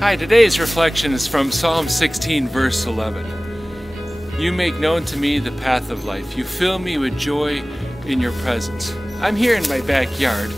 Hi, today's reflection is from Psalm 16, verse 11. You make known to me the path of life. You fill me with joy in your presence. I'm here in my backyard,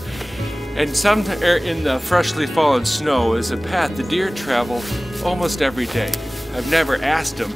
and some er, in the freshly fallen snow is a path the deer travel almost every day. I've never asked them,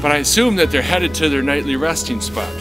but I assume that they're headed to their nightly resting spot.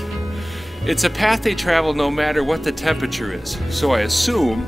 It's a path they travel no matter what the temperature is, so I assume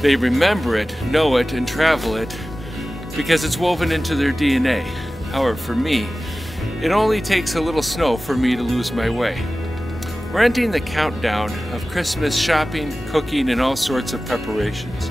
they remember it, know it, and travel it because it's woven into their DNA. However, for me, it only takes a little snow for me to lose my way. We're entering the countdown of Christmas shopping, cooking, and all sorts of preparations.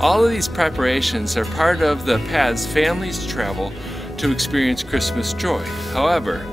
All of these preparations are part of the paths families travel to experience Christmas joy. However,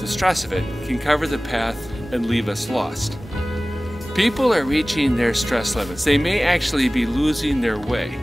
the stress of it can cover the path and leave us lost. People are reaching their stress limits. They may actually be losing their way.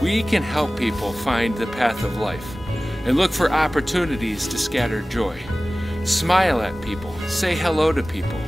We can help people find the path of life and look for opportunities to scatter joy. Smile at people, say hello to people,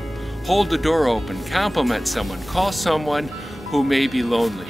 hold the door open, compliment someone, call someone who may be lonely.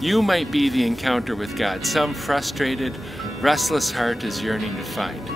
You might be the encounter with God some frustrated, restless heart is yearning to find,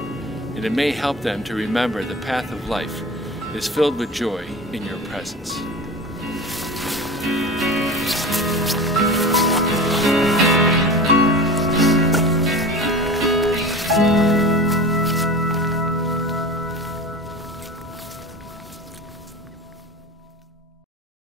and it may help them to remember the path of life is filled with joy in your presence.